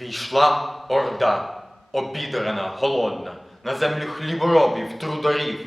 Війшла орда, обідрана, голодна, на землю хліборобів, трударів,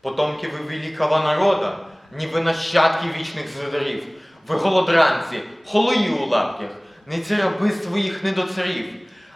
потомків ви великого народа, ні ви нащадки вічних зодарів, ви голодранці, холої у лапках, не ці раби своїх недоцарів.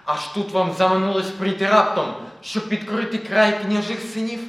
Аж тут вам заманулось прийти раптом, щоб підкорити край княжих синів?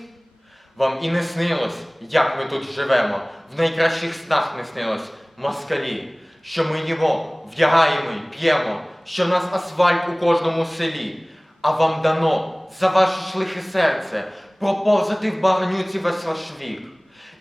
Вам і не снилось, як ми тут живемо, в найкращих снах не снилось москалі, що ми їмо, вдягаємо й п'ємо, що в нас асфальт у кожному селі, а вам дано за ваше шлихе серце проповзати в багнюці весь ваш вік.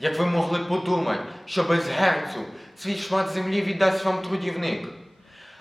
Як ви могли подумати, що без герцю свій шмат землі віддасть вам трудівник?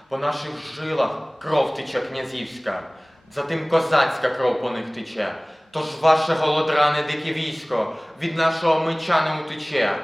По наших жилах кров тече князівська, затим козацька кров по них тече. Тож ваше голодране дике військо від нашого меча не утече.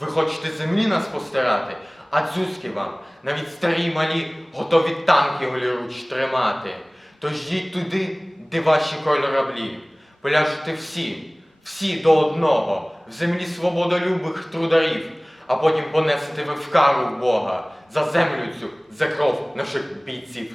Ви хочете землі нас постирати, а дзузьки вам, навіть старі й малі, готові танки голіруч тримати. Тож їдь туди, де ваші кольораблі. Поляжете всі, всі до одного, в землі свободолюбих трударів, а потім понесете ви в кару в Бога за землю цю, за кров наших бійців.